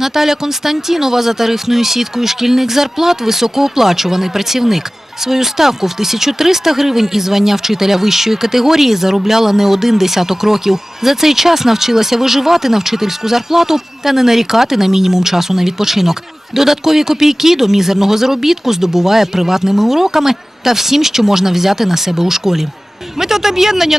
Наталя Константінова за тарифною сіткою шкільних зарплат високооплачуваний працівник. Свою ставку в 1300 гривень і звання вчителя вищої категорії заробляла не один десяток років. За цей час навчилася виживати на вчительську зарплату та не нарікати на мінімум часу на відпочинок. Додаткові копійки до мізерного заробітку здобуває приватними уроками та всім, що можна взяти на себе у школі. Метод об'єднання,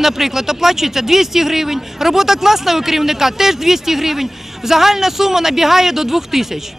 наприклад, оплачується 200 гривень, робота класного керівника теж 200 гривень. Загальна сума набігає до 2000.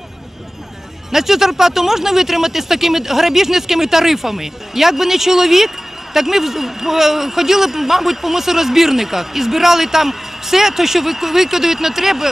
На цю зарплату можна витримати з такими грабіжницькими тарифами. Якби не чоловік, так ми е, ходили мабуть, по мусорозбірниках і збирали там все, те, що викидають на треба,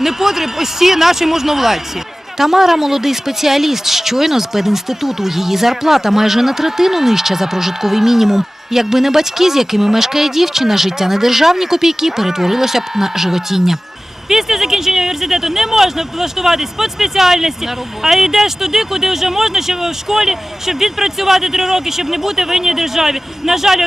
непотріб, ось ці наші можновладці. Тамара – молодий спеціаліст, щойно з пединституту. Її зарплата майже на третину нижча за прожитковий мінімум. Якби не батьки, з якими мешкає дівчина, життя на державні копійки перетворилося б на животіння. Після закінчення університету не можна влаштуватись під спеціальності, а йдеш туди, куди вже можна, щоб в школі, щоб відпрацювати три роки, щоб не бути винній державі. На жаль,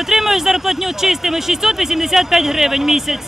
отримуєш зарплатню чистими 685 гривень місяць.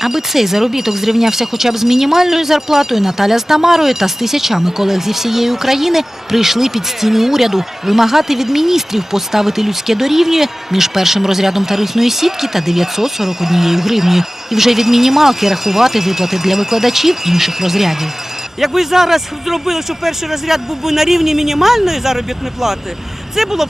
Аби цей заробіток зрівнявся хоча б з мінімальною зарплатою, Наталя з Тамарою та з тисячами колег зі всієї України прийшли під стіни уряду вимагати від міністрів поставити людське дорівнює між першим розрядом тарифної сітки та 941 гривнею. І вже від мінімалки рахувати виплати для викладачів інших розрядів. Якби зараз зробили, що перший розряд був би на рівні мінімальної заробітної плати, це було б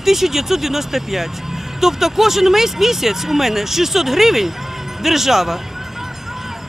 1995. Тобто кожен місяць у мене 600 гривень держава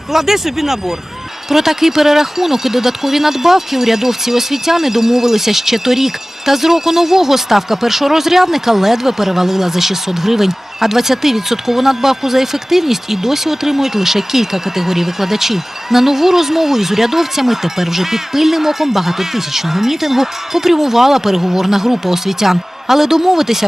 кладе собі на борг. Про такий перерахунок і додаткові надбавки урядовці і освітяни домовилися ще торік. Та з року нового ставка першорозрядника ледве перевалила за 600 гривень. А 20-відсоткову надбавку за ефективність і досі отримують лише кілька категорій викладачів. На нову розмову із урядовцями тепер вже під пильним оком багатотисячного мітингу попрямувала переговорна група освітян. Але домовитися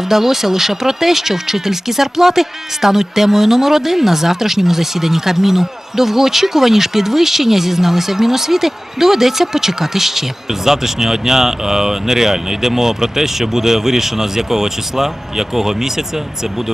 вдалося лише про те, що вчительські зарплати стануть темою номер один на завтрашньому засіданні Кабміну. Довгоочікувані ж підвищення, зізналися в Міносвіти, доведеться почекати ще. З завтрашнього дня е, нереально. Йде мова про те, що буде вирішено з якого числа, якого місяця це буде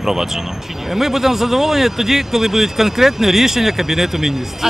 впроваджено. Ми будемо задоволені тоді, коли будуть конкретні рішення Кабінету міністрів.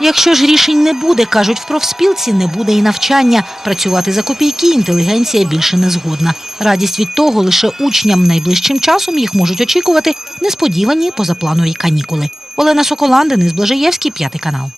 Якщо ж рішень не буде, кажуть в профспілці, не буде і навчання. Працювати за копійки інтелігенція більше не згодна. Радість від того лише учням найближчим часом їх можуть очікувати несподівані позапланові канікули. Олена Соколан, Денис Блажеєвський, п'ятий канал.